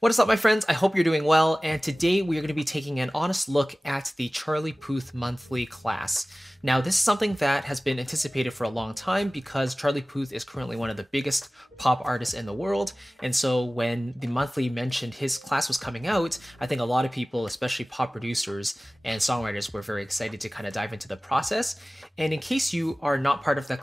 What is up, my friends? I hope you're doing well, and today we are going to be taking an honest look at the Charlie Puth monthly class. Now, this is something that has been anticipated for a long time because Charlie Puth is currently one of the biggest pop artists in the world, and so when the monthly mentioned his class was coming out, I think a lot of people, especially pop producers and songwriters, were very excited to kind of dive into the process. And in case you are not part of that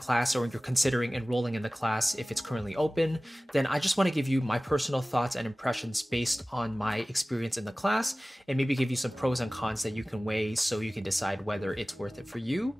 class or you're considering enrolling in the class if it's currently open, then I just want to give you my personal thoughts and impressions based on my experience in the class and maybe give you some pros and cons that you can weigh so you can decide whether it's worth it for you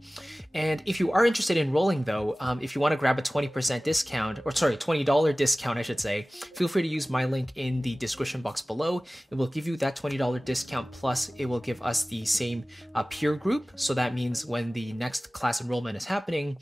and if you are interested in enrolling though, um, if you want to grab a 20% discount, or sorry, $20 discount, I should say, feel free to use my link in the description box below. It will give you that $20 discount plus it will give us the same uh, peer group. So that means when the next class enrollment is happening,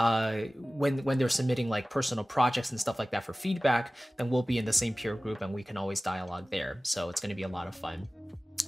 uh, when when they're submitting like personal projects and stuff like that for feedback, then we'll be in the same peer group and we can always dialogue there. So it's going to be a lot of fun.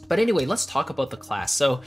But anyway, let's talk about the class. So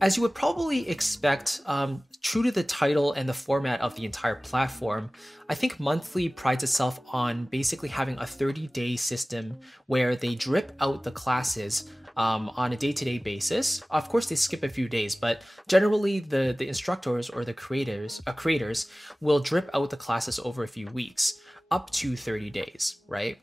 as you would probably expect, um, true to the title and the format of the entire platform, I think Monthly prides itself on basically having a 30 day system where they drip out the classes um, on a day-to-day basis. Of course, they skip a few days, but generally the, the instructors or the creators, uh, creators will drip out the classes over a few weeks, up to 30 days, right?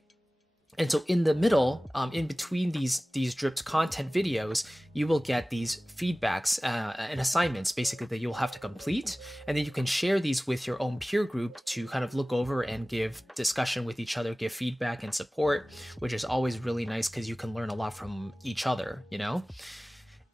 And so in the middle, um, in between these these dripped content videos, you will get these feedbacks uh, and assignments basically that you'll have to complete. And then you can share these with your own peer group to kind of look over and give discussion with each other, give feedback and support, which is always really nice because you can learn a lot from each other, you know?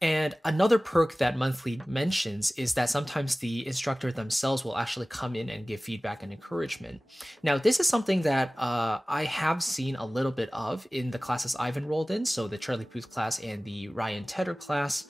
And another perk that Monthly mentions is that sometimes the instructor themselves will actually come in and give feedback and encouragement. Now, this is something that uh, I have seen a little bit of in the classes I've enrolled in, so the Charlie Puth class and the Ryan Tedder class,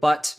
but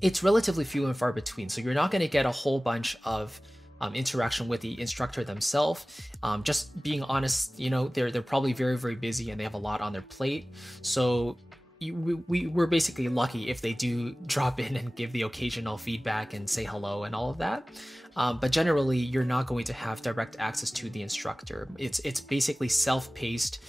it's relatively few and far between. So you're not going to get a whole bunch of um, interaction with the instructor themselves. Um, just being honest, you know, they're they're probably very very busy and they have a lot on their plate. So we, we we're basically lucky if they do drop in and give the occasional feedback and say hello and all of that. Um, but generally, you're not going to have direct access to the instructor. It's it's basically self-paced.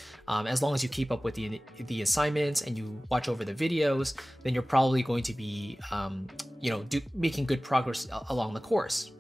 Um, as long as you keep up with the the assignments and you watch over the videos, then you're probably going to be um, you know do, making good progress along the course.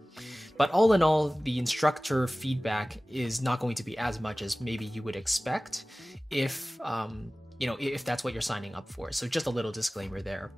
But all in all, the instructor feedback is not going to be as much as maybe you would expect if um, you know, if that's what you're signing up for. So just a little disclaimer there.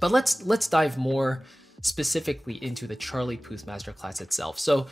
But let's let's dive more specifically into the Charlie Puth Masterclass itself. So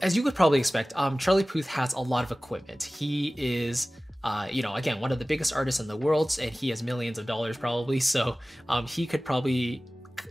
as you could probably expect, um, Charlie Puth has a lot of equipment. He is uh, you know, again, one of the biggest artists in the world, and he has millions of dollars probably. So um, he could probably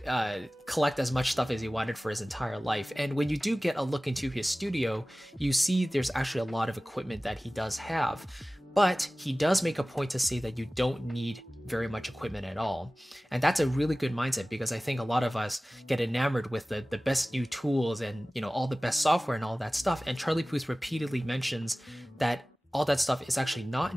uh, collect as much stuff as he wanted for his entire life. And when you do get a look into his studio, you see there's actually a lot of equipment that he does have. But he does make a point to say that you don't need very much equipment at all. And that's a really good mindset because I think a lot of us get enamored with the, the best new tools and you know all the best software and all that stuff. And Charlie Puth repeatedly mentions that all that stuff is actually not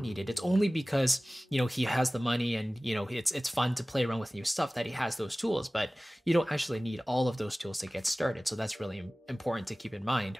needed. It's only because, you know, he has the money and, you know, it's it's fun to play around with new stuff that he has those tools, but you don't actually need all of those tools to get started. So that's really important to keep in mind.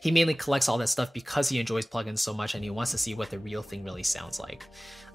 He mainly collects all that stuff because he enjoys plugins so much and he wants to see what the real thing really sounds like.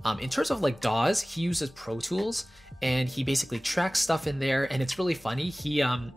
Um, in terms of like DAWs, he uses Pro Tools and he basically tracks stuff in there and it's really funny. He um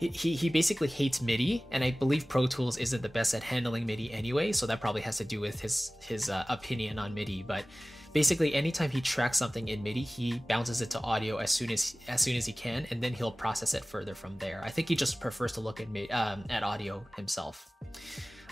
he, he basically hates MIDI, and I believe Pro Tools isn't the best at handling MIDI anyway, so that probably has to do with his his uh, opinion on MIDI. But basically anytime he tracks something in MIDI, he bounces it to audio as soon as as soon as he can, and then he'll process it further from there. I think he just prefers to look at um, at audio himself.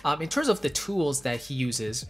Um, in terms of the tools that he uses,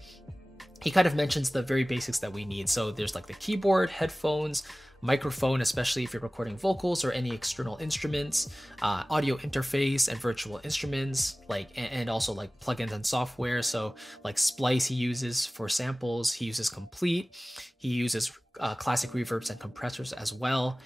he kind of mentions the very basics that we need. So there's like the keyboard, headphones, microphone, especially if you're recording vocals or any external instruments, uh, audio interface and virtual instruments, like and, also like plugins and software. So like Splice he uses for samples, he uses Komplete, he uses uh, classic reverbs and compressors as well.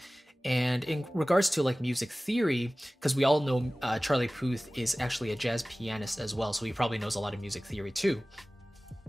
And in regards to like music theory, because we all know uh, Charlie Puth is actually a jazz pianist as well, so he probably knows a lot of music theory too.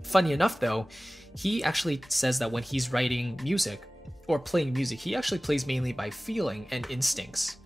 Funny enough, though, he actually says that when he's writing music, or playing music, he actually plays mainly by feeling and instincts.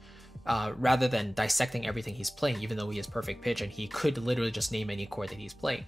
Uh, rather than dissecting everything he's playing, even though he has perfect pitch and he could literally just name any chord that he's playing.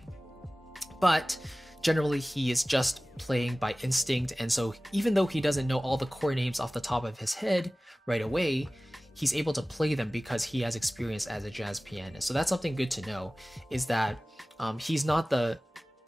But generally he is just playing by instinct, and so even though he doesn't know all the chord names off the top of his head right away, he's able to play them because he has experience as a jazz pianist. So that's something good to know. Is that um, he's not the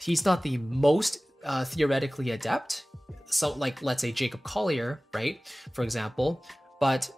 he's not the most uh, theoretically adept. So like let's say Jacob Collier, right, for example, but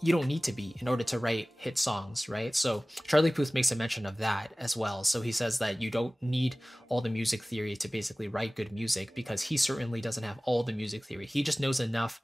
you don't need to be in order to write hit songs, right? So Charlie Puth makes a mention of that as well. So he says that you don't need all the music theory to basically write good music because he certainly doesn't have all the music theory. He just knows enough,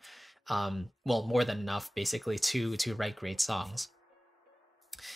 um, well, more than enough basically to to write great songs.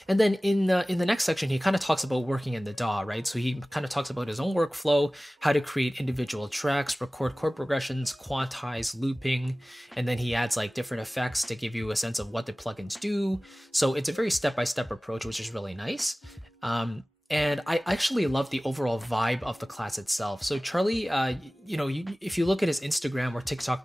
And then in the in the next section, he kind of talks about working in the DAW, right? So he kind of talks about his own workflow, how to create individual tracks, record chord progressions, quantize looping, and then he adds like different effects to give you a sense of what the plugins do. So it's a very step-by-step approach, which is really nice. Um, and I actually love the overall vibe of the class itself. So Charlie, uh, you know, you, if you look at his Instagram or TikTok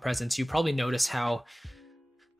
presence, you probably notice how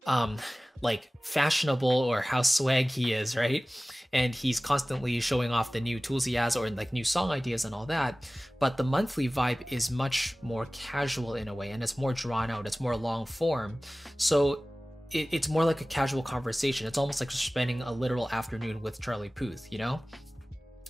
um like fashionable or how swag he is, right? And he's constantly showing off the new tools he has or like new song ideas and all that. But the monthly vibe is much more casual in a way and it's more drawn out, it's more long form. So it, it's more like a casual conversation. It's almost like spending a literal afternoon with Charlie Puth, you know?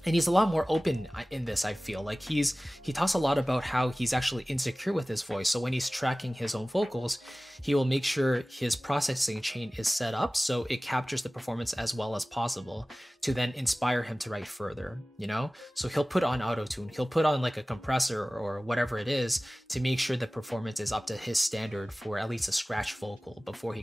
And he's a lot more open in this i feel. Like he's he talks a lot about how he's actually insecure with his voice. So when he's tracking his own vocals he will make sure his processing chain is set up so it captures the performance as well as possible to then inspire him to write further you know? So he'll put on auto tune he'll put on like a compressor or whatever it is to make sure the performance is up to his standard for at least a scratch vocal before he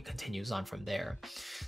continues on from there.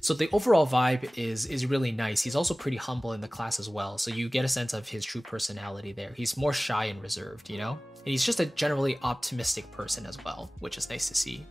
So the overall vibe is is really nice. He's also pretty humble in the class as well. So you get get a sense of his true personality there. He's more shy and reserved, you know? And he's just a generally optimistic person as well, which is nice to see.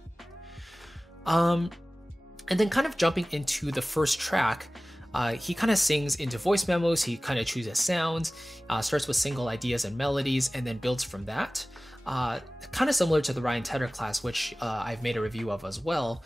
Um, and then kind of jumping into the first track, uh, he kind of sings into voice memos, he kind of chooses sounds, uh, starts with single ideas and melodies, and then builds from that. Uh, kind of similar to the Ryan Tedder class, which uh, I've made a review of as well.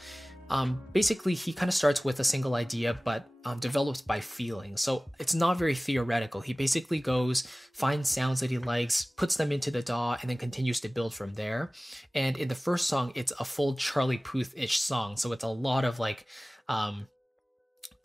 Um, basically, he kind of starts with a single idea, but um, develops by feeling. So it's not very theoretical. He basically goes, finds sounds that he likes, puts them into the DAW, and then continues to build from there. And in the first song, it's a full Charlie Puth ish song. So it's a lot of like, um,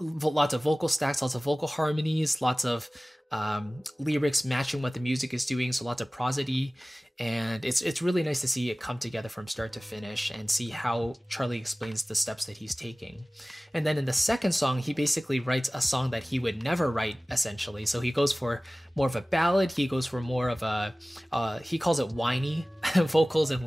lots of vocal stacks, lots of vocal harmonies, lots of um, lyrics matching what the music is doing, so lots of prosody, and it's it's really nice to see it come together from start to finish and see how Charlie explains the steps that he's taking. And then in the second song, he basically writes a song that he would never write essentially. So he goes for more of a ballad. He goes for more of a uh, he calls it whiny vocals and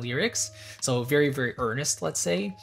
lyrics. So very very earnest, let's say.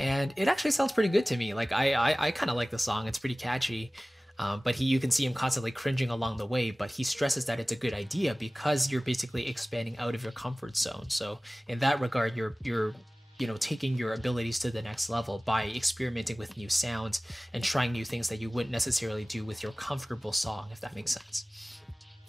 And it actually sounds pretty good to me. Like I I, I kind of like the song. It's pretty catchy. Um, but he, you can see him constantly cringing along the way. But he stresses that it's a good idea because you're basically expanding out of your comfort zone. So in that regard, you're you're you know taking your abilities to the next level by experimenting with new sounds and trying new things that you wouldn't necessarily do with your comfortable song, if that makes sense.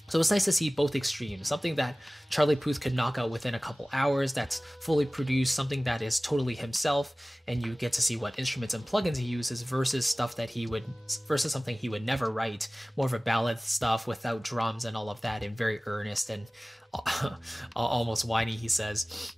So it's nice to see both extremes, something that Charlie Puth could knock out within a couple hours, that's fully produced, something that is totally himself, and you get to see what instruments and plugins he uses versus stuff that he would, versus something he would never write, more of a ballad stuff without drums and all of that, and very earnest and almost whiny, he says.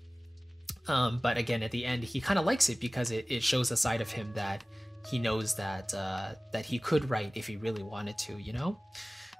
Um, but again, at the end, he kind of likes it because it, it shows a side of him that he knows that uh, that he could write if he really wanted to, you know.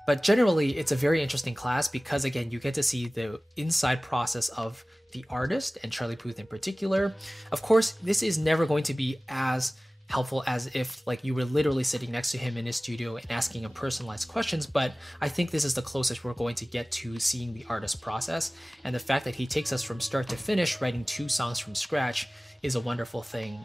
But generally, it's a very interesting class because, again, you get to see the inside process of the artist and Charlie Puth in particular. Of course, this is never going to be as helpful as if like you were literally sitting next to him in his studio and asking him personalized questions but i think this is the closest we're going to get to seeing the artist process and the fact that he takes us from start to finish writing two songs from scratch is a wonderful thing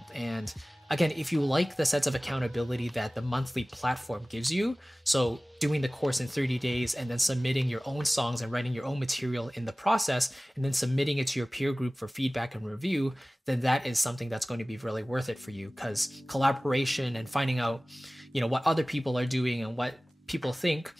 and again, if you like the sense of accountability that the monthly platform gives you, so doing the course in 30 days and then submitting your own songs and writing your own material in the process, and then submitting it to your peer group for feedback and review, then that is something that's going to be really worth it for you because collaboration and finding out, you know, what other people are doing and what people think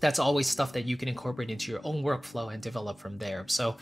that's always stuff that you can incorporate into your own workflow and develop from there. So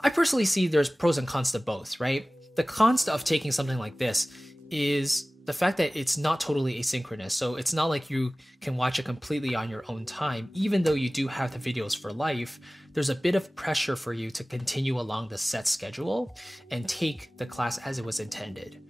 I personally see there's pros and cons to both, right? The cons of taking something like this is the fact that it's not totally asynchronous, so it's not like you can watch it completely on your own time, even though you do have the videos for life, there's a bit of pressure for you to continue along the set schedule and take the class as it was intended.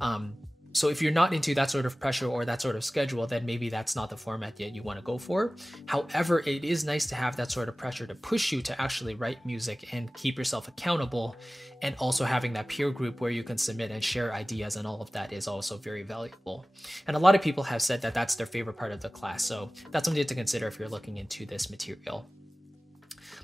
Um, so if you're not into that sort of pressure or that sort of schedule, then maybe that's not the format yet you want to go for. However, it is nice to have that sort of pressure to push you to actually write music and keep yourself accountable. And also having that peer group where you can submit and share ideas and all of that is also very valuable. And a lot of people have said that that's their favorite part of the class. So that's something to consider if you're looking into this material.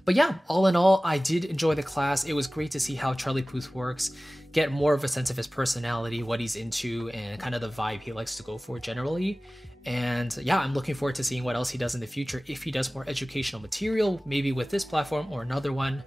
But yeah, all in all, I did enjoy the class. It was great to see how Charlie Puth works, get more of a sense of his personality, what he's into, and kind of the vibe he likes to go for generally. And yeah, I'm looking forward to seeing what else he does in the future. If he does more educational material, maybe with this platform or another one.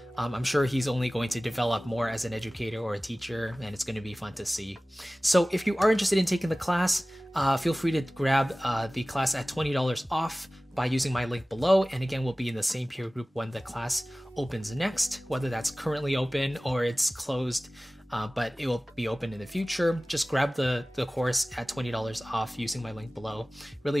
Um, I'm sure he's only going to develop more as an educator or a teacher, and it's going to be fun to see. So if you are interested in taking the class, uh, feel free to grab uh, the class at $20 off by using my link below. And again, we'll be in the same peer group when the class opens next, whether that's currently open or it's closed. Uh, but it will be open in the future. Just grab the, the course at $20 off using my link below. Really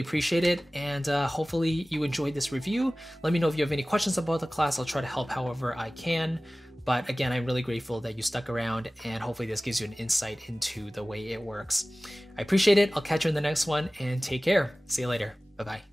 appreciate it, and uh, hopefully you enjoyed this review. Let me know if you have any questions about the class. I'll try to help however I can. But again, I'm really grateful that you stuck around, and hopefully this gives you an insight into the way it works. I appreciate it. I'll catch you in the next one, and take care. See you later. Bye-bye.